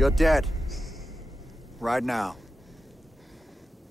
You're dead. Right now.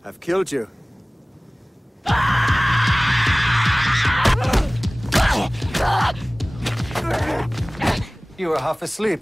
I've killed you. You were half asleep.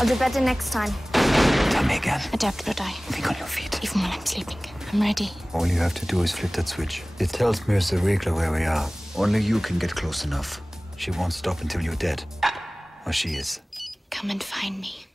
I'll do better next time. Tell me again. Adapt or die. Think on your feet. Even when I'm sleeping. I'm ready. All you have to do is flip that switch. It tells Marissa Wiegler where we are. Only you can get close enough. She won't stop until you're dead. Or she is. Come and find me.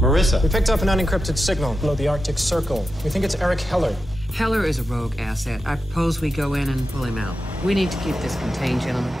Marissa. We picked up an unencrypted signal below the Arctic Circle. We think it's Erik Heller. Heller is a rogue asset. I propose we go in and pull him out. We need to keep this contained, gentlemen.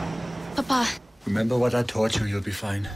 Papa, Remember what I taught you, you'll be fine.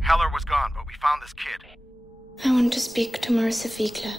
Heller was gone, but we found this kid. I want to speak to Marissa Wiegler.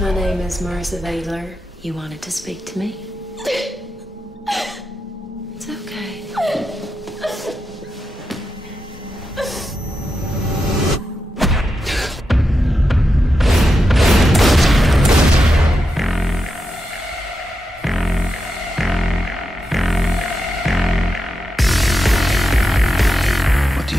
My name is Marissa Wiegler. You wanted to speak to me?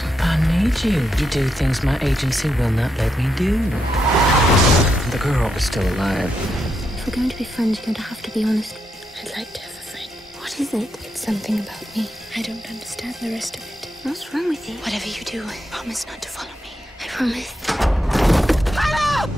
You? I need you to do things my agency will not let me do. The girl is still alive. If we're going to be friends, you're going to have to be honest. I'd like to have a friend. What is it? It's something about me. I don't understand the rest of it. What's wrong with you? Whatever you do, promise not to follow me. I promise. I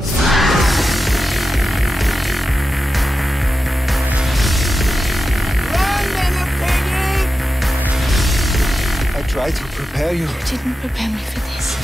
tried to prepare you. You didn't prepare me for this.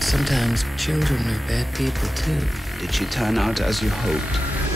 Sometimes children are bad people too. Did she turn out as you hoped?